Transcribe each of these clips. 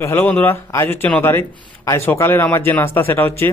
তো হ্যালো বন্ধুরা, আজ হচ্ছে ন তারিখ। আজ সকালের আমার যে নাস্তা, সেটা হচ্ছে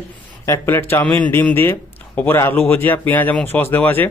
এক প্লেট চাউমিন, ডিম দিয়ে ওপরে আলু ভুজিয়া, পেঁয়াজ এবং সস দেওয়া আছে।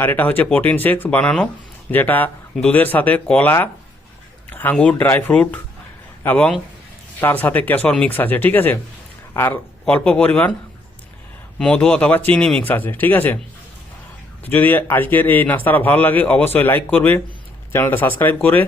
আর এটা হচ্ছে প্রোটিন শেক বানানো, যেটা দুধের সাথে কলা আঙুর ড্রাই ফ্রুট এবং তার সাথে কেশর মিক্স আছে, ঠিক আছে? আর অল্প পরিমাণ মধু অথবা চিনি মিক্স আছে, ঠিক আছে? যদি আজকের এই নাস্তাটা ভালো লাগে, অবশ্যই লাইক করবে, চ্যানেলটা সাবস্ক্রাইব করে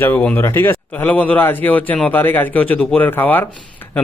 যাবে বন্ধুরা, ঠিক আছে? তো হ্যালো বন্ধুরা, আজকে হচ্ছে ন তারিখ, আজকে হচ্ছে দুপুরের খাবার।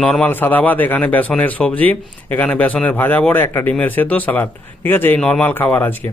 নর্মাল সাদা ভাত, এখানে বেসনের সবজি, এখানে বেসনের ভাজা বড়ে, একটা ডিমের সেদ্ধ সালাদ, ঠিক আছে? এই নর্মাল খাবার আজকে।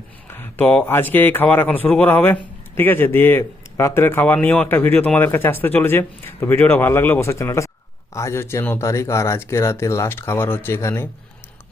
তো আজকে এই খাবার এখন শুরু করা হবে, ঠিক আছে? দিয়ে রাত্রের খাবার নিয়েও একটা ভিডিও তোমাদের কাছে আসতে চলেছে। তো ভিডিওটা ভালো লাগলে বসে চ্যানেলটা আজ হচ্ছে ন তারিখ, আর আজকে রাতের লাস্ট খাবার হচ্ছে এখানে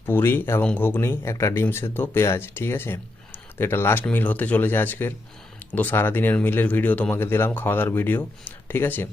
পুরি এবং ঘুগনি, একটা ডিম সেদ্ধ, পেঁয়াজ, ঠিক আছে? তো এটা লাস্ট মিল হতে চলেছে আজকের। তো সারাদিনের মিলের ভিডিও তোমাকে দিলাম, খাওয়া দাওয়ার ভিডিও, ঠিক আছে?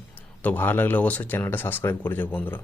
তো ভালো লাগলে অবশ্যই চ্যানেলটা সাবস্ক্রাইব করে যাও বন্ধুরা।